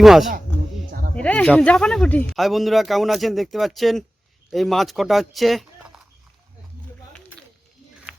কি মাছ? হাই বন্ধুরা কেমন আছেন? দেখতে পাচ্ছেন এই মাছ কটা হচ্ছে।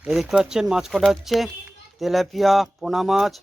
এই দেখতে পাচ্ছেন মাছ কটা হচ্ছে। তেলাপিয়া পোনা মাছ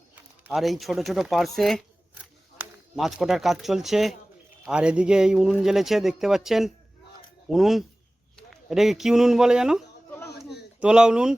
আর এই ছোট ছোট পার্সে মাছ কটার কাজ চলছে। আর এদিকে এই উনুন জ্বেলেছে দেখতে পাচ্ছেন? উনুন এটাকে কি উনুন বলে জানো? তোলা উনুন।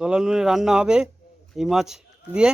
তোলা উনুনে রান্না হবে এই মাছ দিয়ে।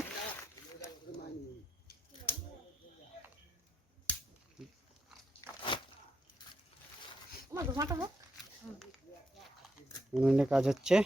উনুনে কাজ হচ্ছে।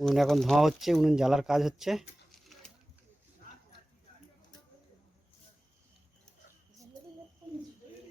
উনুনে এখন ধোঁয়া হচ্ছে উনুন জ্বালার কাজ হচ্ছে।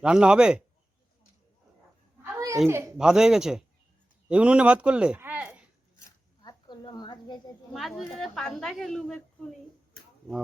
রান্না হবে? এই ভাত হয়ে গেছে? এই উনুনে ভাত করলে? হ্যাঁ। মাছ ভেজে পান্তা খেলুম এক্ষুনি। ও।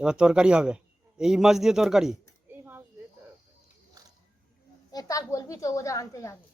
এবার তরকারি হবে। এই মাছ দিয়ে তরকারি? তার বলবি তো ওরা আনতে যাবে।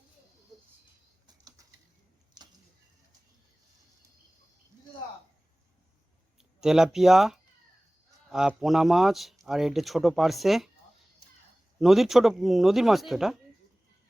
তেলাপিয়া আর পোনা মাছ আর এটা ছোট পার্সে। নদীর ছোট নদীর মাছ তো এটা?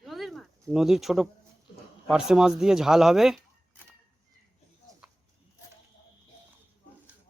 নদীর মাছ? নদীর ছোট পার্সে মাছ দিয়ে ঝাল হবে।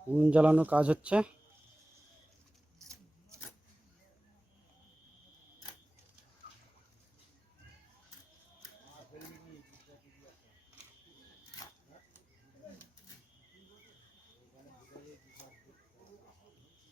উনুন জ্বালানোর কাজ হচ্ছে।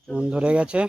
উনুন ধরে গেছে।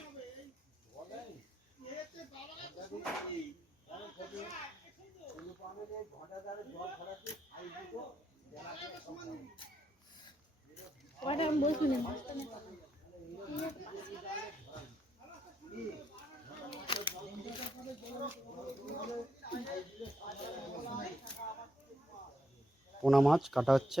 পোনা মাছ কাটা হচ্ছে।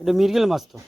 এটা মিরগেল মাছ তো।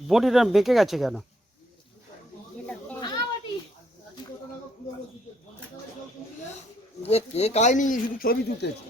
বটিটা বেঁকে গেছে কেন? কে শুধু ছবি তুলতেছে।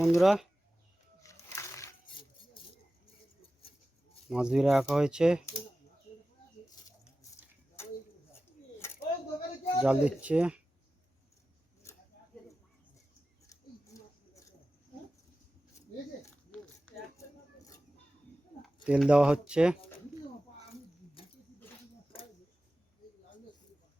বন্ধুরা মাছ ধরে রাখা হয়েছে। জাল দিচ্ছে। তেল দেওয়া হচ্ছে।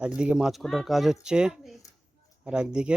একদিকে মাছ কোটার কাজ হচ্ছে, আর একদিকে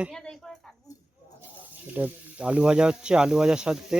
সেটা আলু ভাজা হচ্ছে, আলু ভাজার সাথে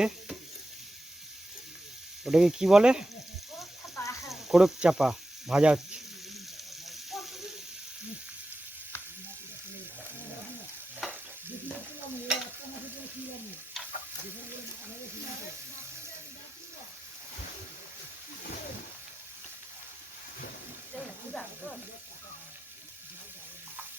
ওটাকে কি বলে? কোড়ক চাপা ভাজা হচ্ছে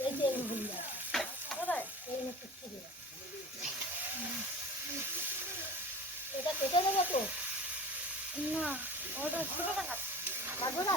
এই যে এই ভুল যায় এই না কিচ্ছু দেবে কেটে দেবে তো না ওটা কাজ কাটবো না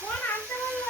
ফোন আনতে বলল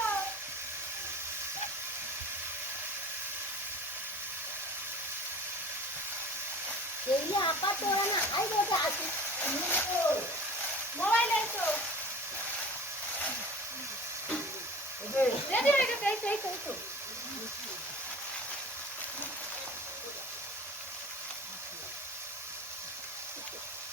এই আপা তোরা না আই ওটা আছে মোবাইল এই তো এই এই এই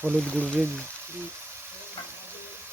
হলুদ গুঁড়ো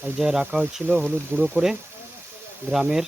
এক জায়গায় রাখা হয়েছিল, হলুদ গুঁড়ো করে গ্রামের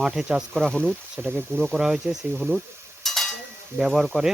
মাঠে চাষ করা হলুদ, সেটাকে গুঁড়ো করা হয়েছে সেই হলুদ ব্যবহার করে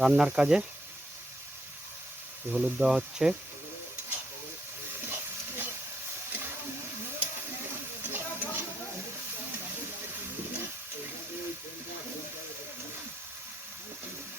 রান্নার কাজে হলুদ দেওয়া হচ্ছে।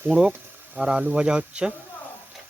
কুঁড়োক আর আলু ভাজা হচ্ছে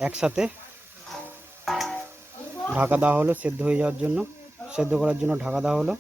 একসাথে। ঢাকা দেওয়া হলো সেদ্ধ হয়ে যাওয়ার জন্য। সেদ্ধ করার জন্য ঢাকা দেওয়া হলো।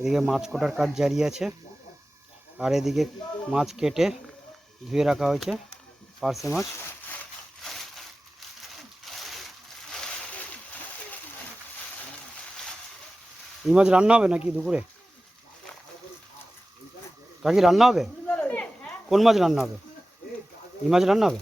এদিকে মাছ কোটার কাজ জারি আছে। আর এদিকে মাছ কেটে ধুয়ে রাখা হয়েছে পার্সে মাছ। এই মাছ রান্না হবে নাকি দুপুরে? কাকি, রান্না হবে? কোন মাছ রান্না হবে? এই মাছ রান্না হবে?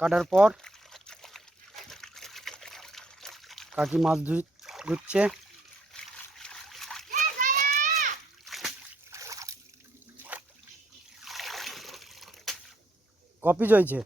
কাটার পর কাকি মাছ ধুচ্ছে। কপি হয়েছে?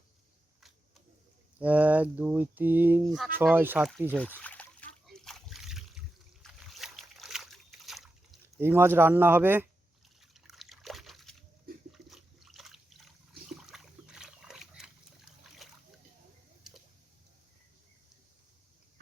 এক, দুই, তিন, ছয়, সাত পিস হয়েছে। এই মাছ রান্না হবে।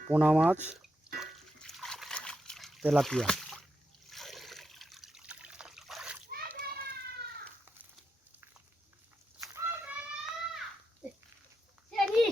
পোনা মাছ তেলাপিয়া ছেড়ি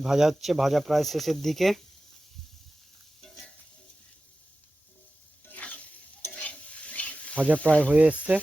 এই ভাজা হচ্ছে ভাজা প্রায় শেষের দিকে। ভাজা প্রায় হয়ে এসছে।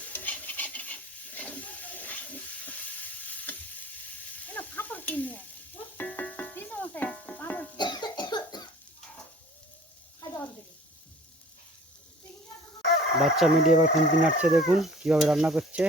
বাচ্চা মিডিয়ে এবার খুন্তি নাড়ছে দেখুন কীভাবে রান্না করছে।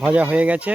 ভাজা হয়ে গেছে।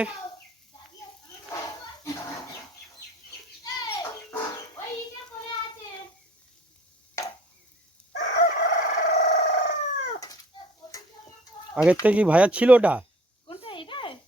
আগের থেকে কি ভাজা ছিল ওটা?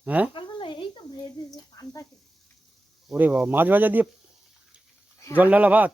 হ্যাঁ? ওরে বাবা মাছ ভাজা দিয়ে জল ঢালা ভাত?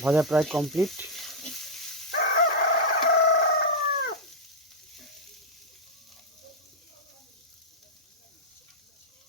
ভাজা প্রায় কমপ্লিট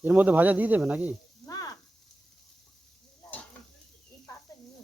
এর মধ্যে ভাজা দিয়ে দেবে নাকি? না। এই পাতা নিয়ে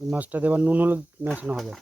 এই মাছটাতে এবার নুন হলুদ মেশানো হবে।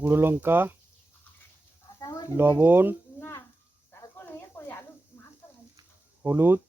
গুঁড়ো লঙ্কা, লবণ, হলুদ।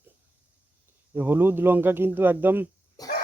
এই হলুদ লঙ্কা কিন্তু একদম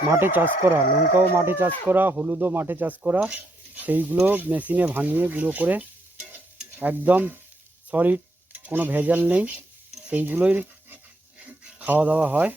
মাঠে চাষ করা, লঙ্কাও মাঠে চাষ করা, হলুদও মাঠে চাষ করা। সেইগুলো মেশিনে ভাঙিয়ে গুঁড়ো করে একদম সলিড কোনো ভেজাল নেই, সেইগুলোই খাওয়া দাওয়া হয়।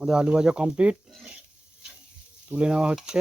আমাদের আলু ভাজা কমপ্লিট তুলে নেওয়া হচ্ছে।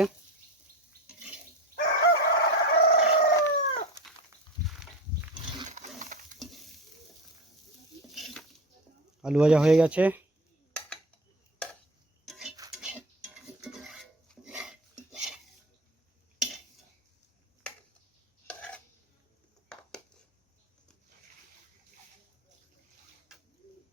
আলু ভাজা হয়ে গেছে।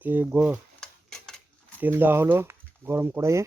তে গ- তেল দেওয়া হলো গরম কড়াইয়ে।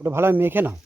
ওটা ভালো মেখে নাও।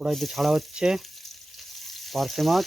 কড়াইতে ছাড়া হচ্ছে পার্শে মাছ।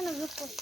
কেন যোগ করি।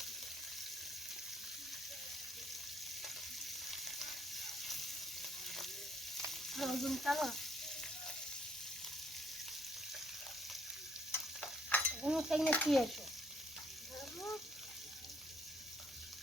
আছে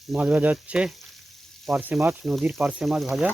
মাছ ভাজা হচ্ছে পার্শে মাছ নদীর পার্শে মাছ ভাজা।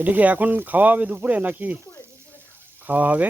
এটা কি এখন খাওয়া হবে দুপুরে নাকি খাওয়া হবে?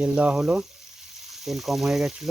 তেল দেওয়া হলো। তেল কম হয়ে গেছিল।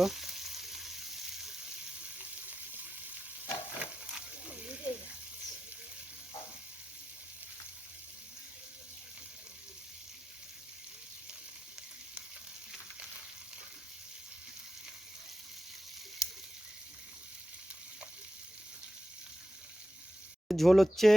ঝোল হচ্ছে।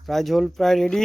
প্রায় ঝোল প্রায় রেডি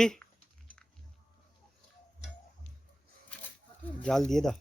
জাল দিয়ে দাও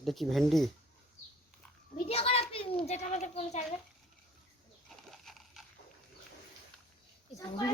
এটা কি ভেন্ডি ভিডিও করে যেটা আমাদের কোন চাইবে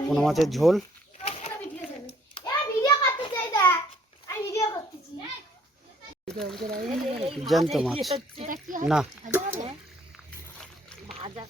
কোনো মাছের ঝোল জ্যান্ত মাছ এটা কি না ভাজা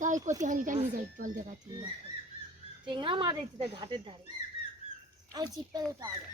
যাই কতি হানিটা নিয়ে যাই জল দেখাচ্ছি টেংরা মাছ দেখছি তা ঘাটের ধারে আমি চিপে দিতে হবে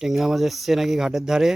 ট্যাংরা মাছ এসছে নাকি ঘাটের ধারে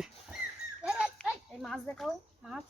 এই মাছ দেখাও মাছ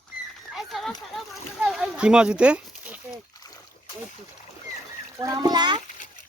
কি মাছ উতে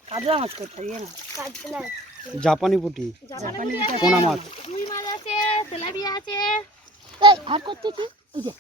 কাজলা মাছ করতে ইয়ে না? জাপানি পুটি। পোনা মাছ। রুই মাছ আছে তেলাপিয়া আছে। আর করতেছি এই যে।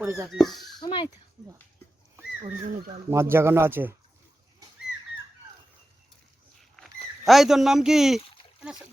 পড়ে যাবি সময় তো। মাছ জাগানো আছে। এই তোর নাম কি?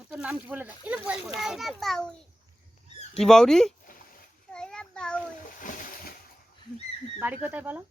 তোর নাম কি বলে দেয় কি বাউরি। বাড়ি কোথায় বলো?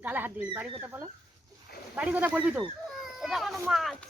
গালে হাত দিন বাড়ি কোথায় বলো? বাড়ি কোথায় বলবি তো? এটা কোনো মাছ।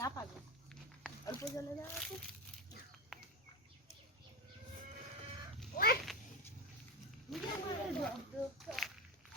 না পাবে অল্প জলে দেওয়া আছে।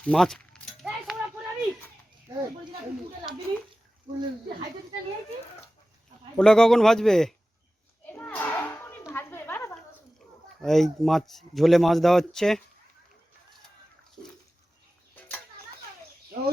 মাছ। ওটা কখন ভাজবে। এই মাছ ঝোলে মাছ দেওয়া হচ্ছে ওই তো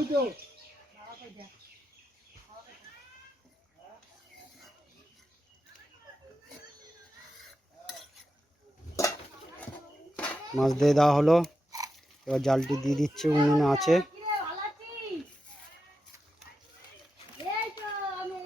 মাছ দিয়ে দেওয়া হলো। এবার জালটি দিয়ে দিচ্ছে, উনুনে আছে।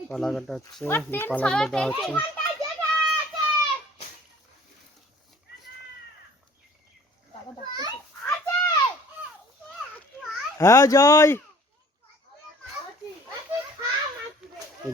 পালা কাটা হচ্ছে পালা দেওয়া হচ্ছে। হ্যাঁ যাই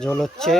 ঝোল হচ্ছে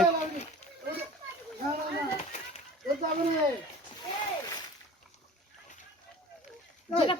যেটা